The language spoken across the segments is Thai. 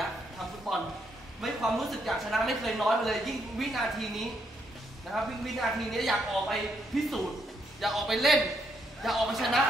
ล้ทำฟุตบอล ไม่ความรู้สึกอยากชนะไม่เคยน้อยเลย ยิ่งวินาทีนี้นะครับวินาทีนี้อยากออกไปพิสูจน์ อยากออกไปเล่น อยากออกไปชนะ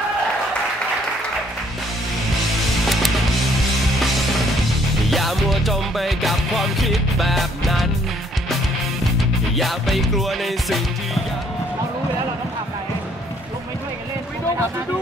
อย่ามัวจมไปกับความคิดแบบนั้น อย่าไปกลัวในสิ่งที่เรารู้แล้วเราต้องทำอะไรลงไม่ช่วยกันเล่นไปดูไปดู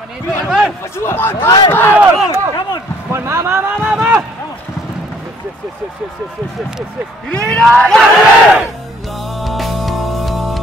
วันนี้ช่วยกันเฮ้ยมาช่วยบอลไทยครับผมบอลมามามามามาลอง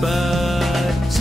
เปิดใจ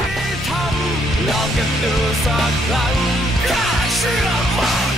ที่ทำลองกันดูสักครั้ง แค่เชื่อมัน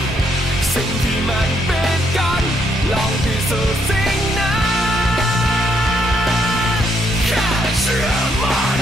สิ่งที่มันเป็นกันลองพิสูจน์สิ่งนั้นแค่เชื่อมัน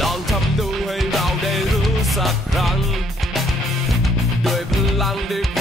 ลองทำดูให้เราได้รู้สักครั้ง ด้วยพลังด้ว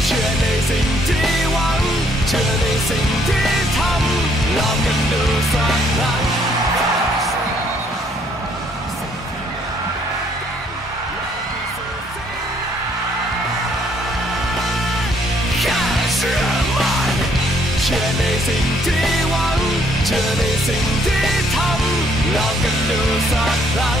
เชื่อในสิ่งที่หวัง เชื่อในสิ่งที่ทำลองกันดูสักครั้ง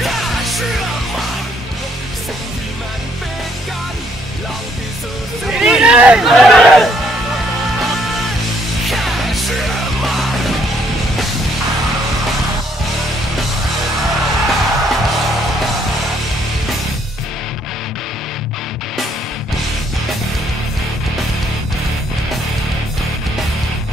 แค่เชื่อมันสิ่งที่มันเป็นกันลองพิสูจน์สิ่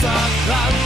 ห